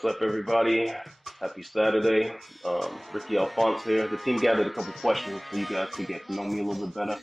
What's up, everybody? Happy Saturday. Um, Ricky Alphonse here. The team gathered a couple questions so you guys can get to know me a little bit better.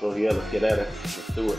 So yeah, let's get at it. Let's do it.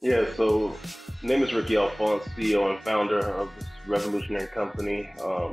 Yeah, so name is Ricky Alphonse, CEO and founder of this revolutionary company, um,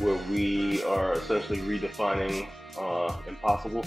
where we are essentially redefining uh, impossible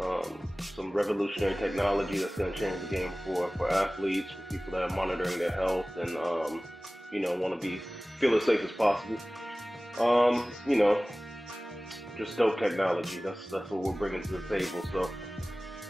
um, some revolutionary technology that's going to change the game for, for athletes, for people that are monitoring their health and, um, you know, want to be feel as safe as possible. Um, you know, just dope technology. That's that's what we're bringing to the table. So,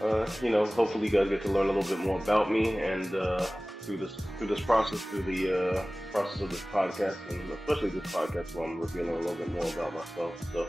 uh, you know, hopefully you guys get to learn a little bit more about me and uh, through this through this process, through the uh, process of this podcast, and especially this podcast, where I'm revealing a little bit more about myself. So,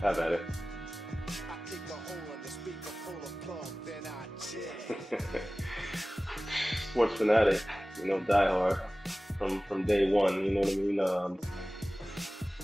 have at it. Sports fanatic, you know, diehard from from day one. You know what I mean? Um,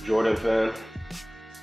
Jordan fan,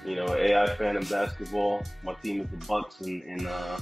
you know, AI fan in basketball. My team is the Bucks in, in uh,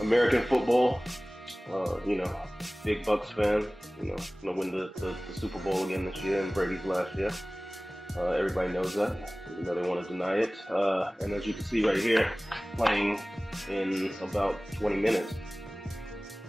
American football. Uh, you know, big Bucs fan. You know, gonna win the, the, the, Super Bowl again this year and Brady's last year. Uh, everybody knows that, even though they want to deny it. Uh, and as you can see right here, playing in about 20 minutes.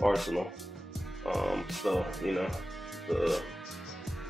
Arsenal. Um, so, you know, the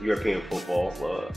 European football uh,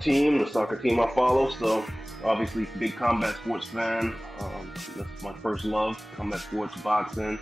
team, the soccer team I follow. So, obviously, big combat sports fan. Um, that's my first love combat sports, boxing.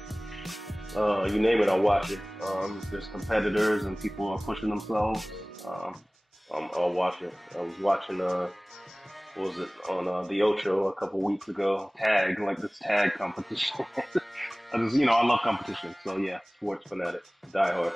Uh, you name it, I'll watch it. Um, there's competitors and people are pushing themselves. Um, I'll watch it. I was watching, uh, was it, on uh, the Ocho a couple weeks ago, tag, like this tag competition. I just, you know, I love competition. So yeah, sports fanatic, die hard.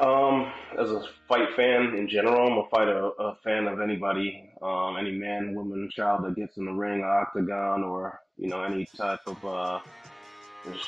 Um, as a fight fan in general, I'm a fighter, a fan of anybody, um, any man, woman, child that gets in the ring, octagon, or you know, any type of, uh,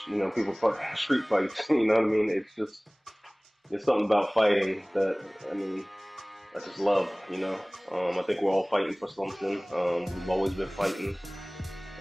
you know, people fight street fights. You know what I mean? It's just, it's something about fighting that I mean, I just love, you know. Um, I think we're all fighting for something. Um, we've always been fighting.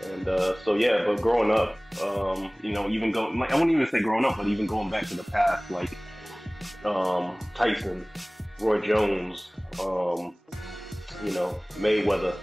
And uh, so, yeah, but growing up, um, you know, even going, like, I wouldn't even say growing up, but even going back to the past, like um, Tyson, Roy Jones, um, you know, Mayweather,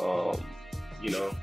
um, you know,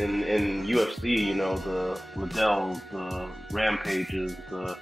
in, in UFC, you know, the Liddells, the Rampages, the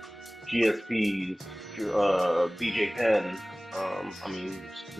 GSPs, uh, BJ Penn. Um, I mean, just,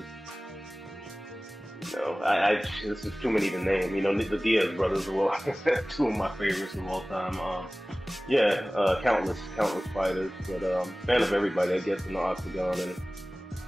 you know, I, I this is too many to name. You know, the Diaz brothers were two of my favorites of all time. Um, yeah, uh, countless, countless fighters, but um, fan of everybody that gets in the octagon and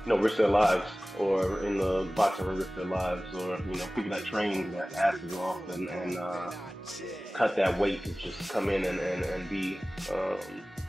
you know risk their lives, or in the boxing ring risk their lives, or you know people that train that asses off and, and uh, cut that weight to just come in and, and, and be um,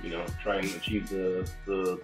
you know try and achieve the the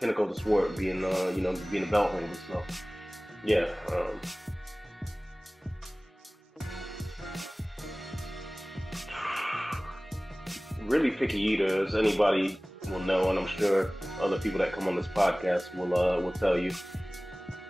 pinnacle of the sport, being uh, you know being a belt holder. So yeah. Um, really picky eater, as anybody will know, and I'm sure other people that come on this podcast will uh, will tell you.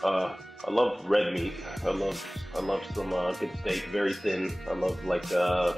Uh, I love red meat. I love I love some uh, good steak, very thin. I love like uh,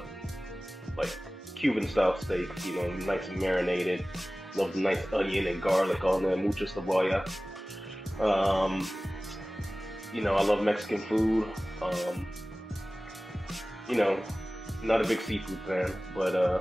like Cuban style steak, you know, nice and marinated. Love the nice onion and garlic on there, mucho cebolla. Um, you know, I love Mexican food. Um, you know, not a big seafood fan, but uh,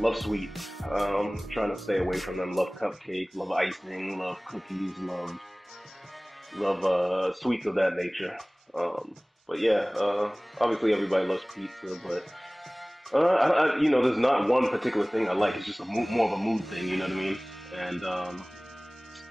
love sweets. Um, trying to stay away from them. Love cupcakes, love icing, love cookies, love love uh, sweets of that nature. Um, but yeah, uh, obviously everybody loves pizza, but uh, I, I, you know, there's not one particular thing I like. It's just a mo- more of a mood thing. You know what I mean? And um,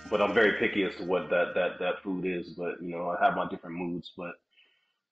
but I'm very picky as to what that that that food is. But you know, I have my different moods. But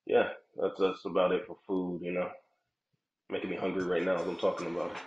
yeah, that's that's about it for food. You know, making me hungry right now as I'm talking about it.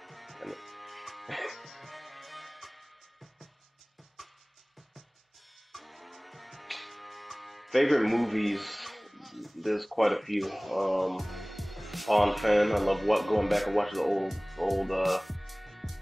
Favorite movies? There's quite a few. Um, Bond fan. I love what going back and watching the old old uh,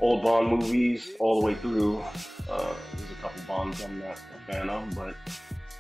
old Bond movies all the way through. Uh, there's a couple Bonds I'm not a fan of, but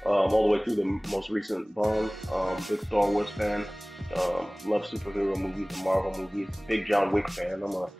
um, all the way through the most recent Bond. Um, big Star Wars fan. Um, love superhero movies and Marvel movies. Big John Wick fan. I'm a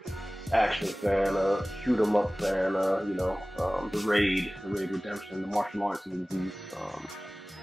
action fan, a shoot 'em up fan. Uh, you know, um, the Raid, the Raid Redemption, the martial arts movies. Um,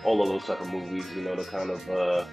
all of those type of movies. You know, the kind of uh,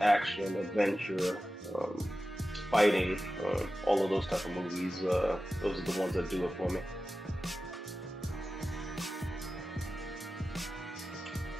action, adventure, um, fighting, uh, all of those type of movies. Uh, those are the ones that do it for me.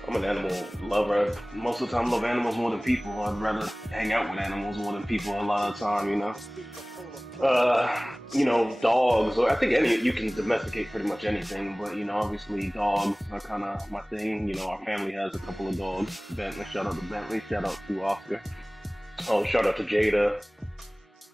I'm an animal lover. Most of the time, I love animals more than people. I'd rather hang out with animals more than people a lot of the time, you know. Uh, you know, dogs, or I think any you can domesticate pretty much anything, but you know, obviously dogs are kind of my thing. You know, our family has a couple of dogs. Bentley, shout out to Bentley, shout out to Oscar. Oh, shout out to Jada,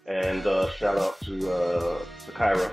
and uh, shout out to uh, to Kyra.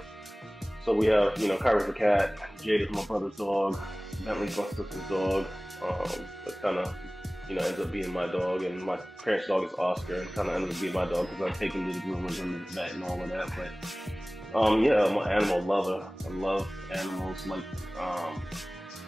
So we have, you know, Kyra's the cat, Jada's my brother's dog, Bentley's my sister's dog. Um, that kind of, you know, ends up being my dog, and my parents' dog is Oscar, and kind of ends up being my dog because I've taken to the groomers and the vet and all of that. But um, yeah, I'm an animal lover. I love animals. Like, um,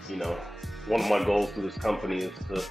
you know, one of my goals to this company is to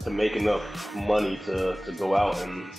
to make enough money to to go out and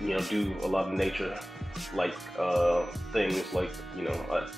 you know do a lot of nature like uh, things like you know. I,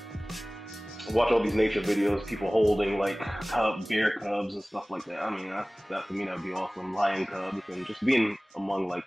watch all these nature videos, people holding like cub, bear cubs and stuff like that. I mean, that, that for me that'd be awesome. Lion cubs and just being among like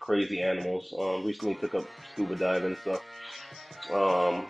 crazy animals. Um, recently took up scuba diving stuff. Um,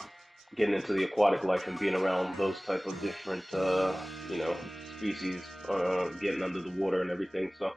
getting into the aquatic life and being around those type of different, uh, you know, species, uh, getting under the water and everything. So,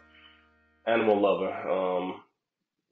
animal lover. Um,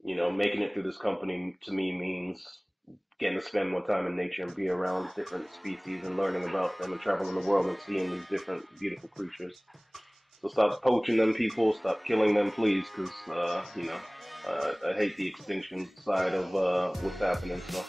you know, making it through this company to me means getting to spend more time in nature and be around different species and learning about them and traveling the world and seeing these different beautiful creatures. So stop poaching them people, stop killing them, please, because uh, you know uh, I hate the extinction side of uh, what's happening. So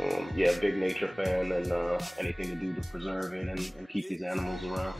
um, yeah, big nature fan and uh, anything to do to preserve it and, and keep these animals around.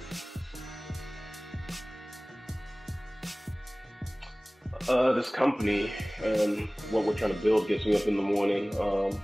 Uh, this company and what we're trying to build gets me up in the morning. Um,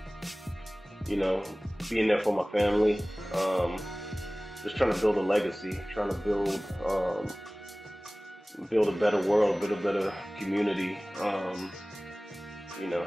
you know, being there for my family, um, just trying to build a legacy, trying to build um, build a better world, build a better community. Um, you know,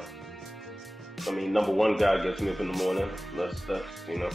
I mean, number one, God gets me up in the morning. That's that's you know,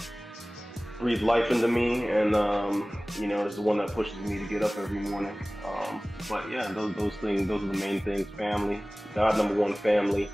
breathe life into me, and um, you know, is the one that pushes me to get up every morning. Um, but yeah, those those things, those are the main things. Family, God, number one, family.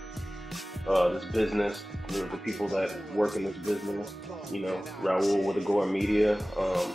Uh, this business, the, the, people that work in this business, you know, Raul with Agora Media. Um,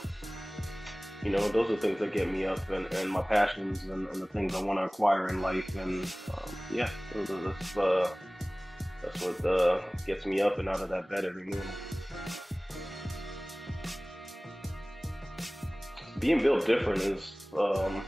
you know, those are things that get me up and, and my passions and, and the things I want to acquire in life. And um, yeah, that's, uh, that's what uh, gets me up and out of that bed every morning. Being built different is um,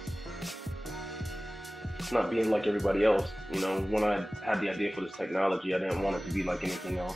not being like everybody else. You know, when I had the idea for this technology, I didn't want it to be like anything else.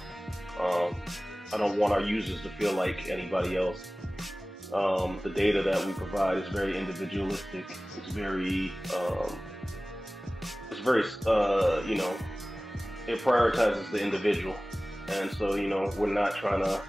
Um, I don't want our users to feel like anybody else. Um, the data that we provide is very individualistic. It's very, um, it's very, uh, you know, it prioritizes the individual, and so you know we're not trying to,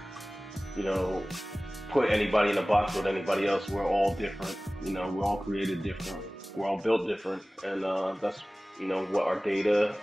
you know, put anybody in a box with anybody else. We're all different. You know, we're all created different. We're all built different, and uh, that's you know what our data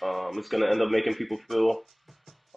um, going to end up making people feel.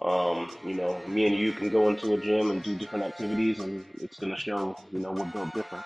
Um, you know, me and you can go into a gym and do different activities, and it's to show. You know, we're built different.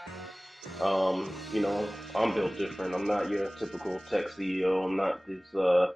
Um, you know, I'm built different. I'm not your typical tech CEO. I'm not this uh,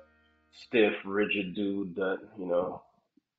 stiff, rigid dude that you know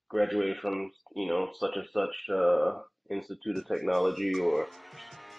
graduated from you know such and such uh, Institute of Technology or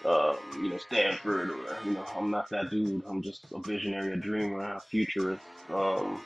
uh, you know Stanford or you know I'm not that dude. I'm just a visionary, a dreamer, a futurist. Um,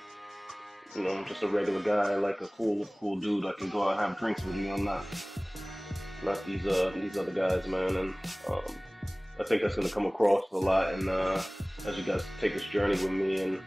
you know, I'm just a regular guy, like a cool, cool dude. I can go out and have drinks with you. I'm not, not these uh these other guys, man. And um, I think that's gonna come across a lot. And uh, as you guys take this journey with me and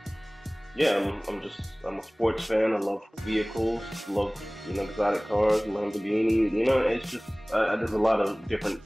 yeah, I'm, I'm just I'm a sports fan. I love vehicles, love you know exotic cars, Lamborghini. You know, it's just I, I, there's a lot of different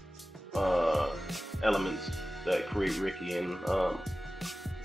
uh, elements that create Ricky, and um,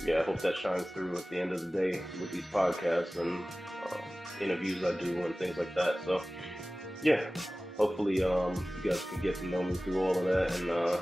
yeah, I hope that shines through at the end of the day with these podcasts and uh, interviews I do and things like that. So yeah, hopefully um, you guys can get to know me through all of that and. Uh,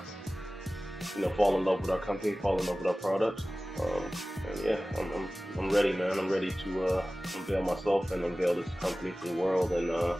you know, fall in love with our company, fall in love with our product. Um, and yeah, I'm, I'm, I'm, ready, man. I'm ready to uh, unveil myself and unveil this company to the world, and uh,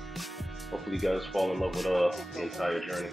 hopefully, you guys fall in love with uh, the entire journey.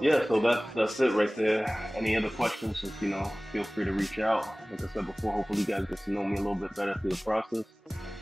Yeah, so that's that's it right there. Any other questions? Just you know, feel free to reach out. Like I said before, hopefully, you guys get to know me a little bit better through the process.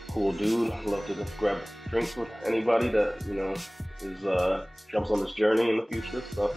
Cool dude. Love to just grab drinks with anybody that you know is uh, jumps on this journey in the future. So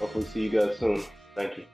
hopefully, see you guys soon. Thank you.